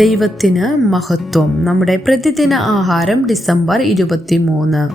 ദൈവത്തിന് മഹത്വം. നമ്മുടെ പ്രതിദിന ആഹാരം ഡിസംബർ ഇരുപത്തി മൂന്ന്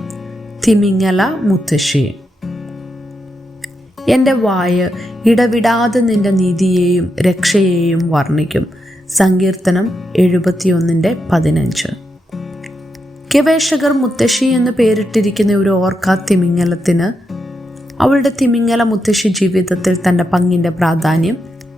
തിമിങ്ങല മുത്തശ്ശി. എന്റെ വായ് ഇടവിടാതെ നിന്റെ നീതിയെയും രക്ഷയെയും വർണിക്കും. സങ്കീർത്തനം എഴുപത്തിയൊന്നിന്റെ പതിനഞ്ച്. ഗവേഷകർ മുത്തശ്ശി എന്ന് പേരിട്ടിരിക്കുന്ന ഒരു ഓർക്ക തിമിങ്ങലത്തിന് അവളുടെ തിമിങ്ങല മുത്തശ്ശി ജീവിതത്തിൽ തന്റെ പങ്കിന്റെ പ്രാധാന്യം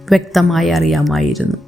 വ്യക്തമായി അറിയാമായിരുന്നു.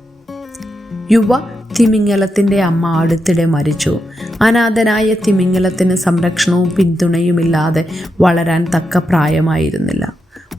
യുവ തിമിംഗലത്തിന്റെ അമ്മ അടുത്തിടെ മരിച്ചു. അനാഥനായ തിമിങ്ങലത്തിന് സംരക്ഷണവും പിന്തുണയുമില്ലാതെ വളരാൻ തക്ക പ്രായമായിരുന്നില്ല.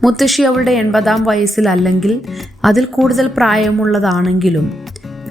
മുത്തശ്ശി അവളുടെ എൺപതാം വയസ്സിൽ അല്ലെങ്കിൽ അതിൽ കൂടുതൽ പ്രായമുള്ളതാണെങ്കിലും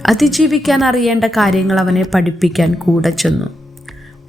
അതിജീവിക്കാൻ അറിയേണ്ട കാര്യങ്ങൾ അവനെ പഠിപ്പിക്കാൻ കൂടെ ചെന്നു.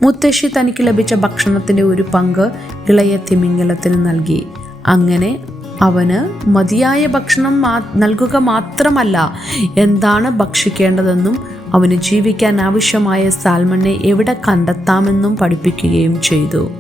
മുത്തശ്ശി തനിക്ക് ലഭിച്ച ഭക്ഷണത്തിന്റെ ഒരു പങ്ക് ഇളയ തിമിംഗലത്തിന് നൽകി. അങ്ങനെ അവന് മതിയായ ഭക്ഷണം നൽകുക മാത്രമല്ല എന്താണ് ഭക്ഷിക്കേണ്ടതെന്നും അവന് ജീവിക്കാൻ ആവശ്യമായ സാൽമണ്ണെ എവിടെ കണ്ടെത്താമെന്നും പഠിപ്പിക്കുകയും ചെയ്തു.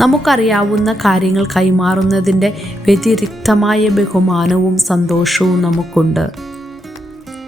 നമുക്കറിയാവുന്ന കാര്യങ്ങൾ കൈമാറുന്നതിന്റെ വ്യതിരിക്തമായ ബഹുമാനവും സന്തോഷവും നമുക്കുണ്ട്.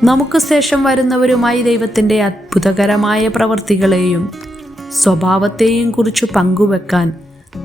നമുക്ക് ശേഷം വരുന്നവരുമായി ദൈവത്തിന്റെ അത്ഭുതകരമായ പ്രവൃത്തികളെയും സ്വഭാവത്തെയും കുറിച്ച് പങ്കുവെക്കാൻ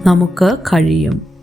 നമുക്ക് കഴിയും.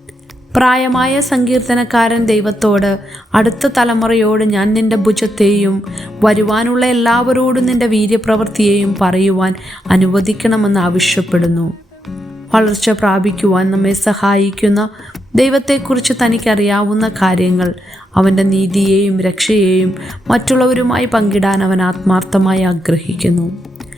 പ്രായമായ സങ്കീർത്തനക്കാരൻ ദൈവത്തോട് അടുത്ത തലമുറയോട് ഞാൻ നിന്റെ ഭുജത്തെയും വരുവാനുള്ള എല്ലാവരോടും നിന്റെ വീര്യപ്രവൃത്തിയെയും പറയുവാൻ അനുവദിക്കണമെന്ന് ആവശ്യപ്പെടുന്നു. വളർച്ച പ്രാപിക്കുവാൻ നമ്മെ സഹായിക്കുന്ന ദൈവത്തെക്കുറിച്ച് തനിക്കറിയാവുന്ന കാര്യങ്ങൾ അവന്റെ നീതിയെയും രക്ഷയെയും മറ്റുള്ളവരുമായി പങ്കിടാൻ അവൻ ആത്മാർത്ഥമായി ആഗ്രഹിക്കുന്നു.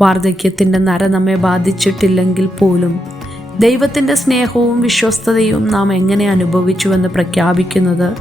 വാർദ്ധക്യത്തിന്റെ നര നമ്മെ ബാധിച്ചിട്ടില്ലെങ്കിൽ പോലും ദൈവത്തിന്റെ സ്നേഹവും വിശ്വസ്തതയും നാം എങ്ങനെ അനുഭവിച്ചുവെന്ന് പ്രഖ്യാപിക്കുന്നത്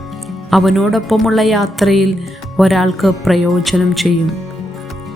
അവനോടൊപ്പമുള്ള യാത്രയിൽ ഒരാൾക്ക് പ്രയോജനം ചെയ്യും.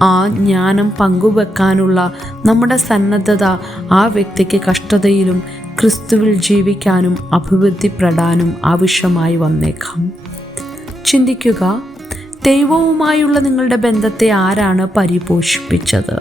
ആ ജ്ഞാനം പങ്കുവെക്കാനുള്ള നമ്മുടെ സന്നദ്ധത ആ വ്യക്തിക്ക് കഷ്ടതയിലും ക്രിസ്തുവിൽ ജീവിക്കാനും അഭിവൃദ്ധിപ്പെടാനും ആവശ്യമായി വന്നേക്കാം. ചിന്തിക്കുക ദൈവവുമായുള്ള നിങ്ങളുടെ ബന്ധത്തെ ആരാണ് പരിപോഷിപ്പിച്ചത്?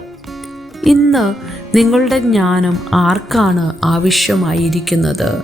ഇന്ന് നിങ്ങളുടെ ജ്ഞാനം ആർക്കാണ് ആവശ്യമായിരിക്കുന്നത്?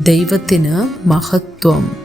ദൈവത്തിന് മഹത്വം.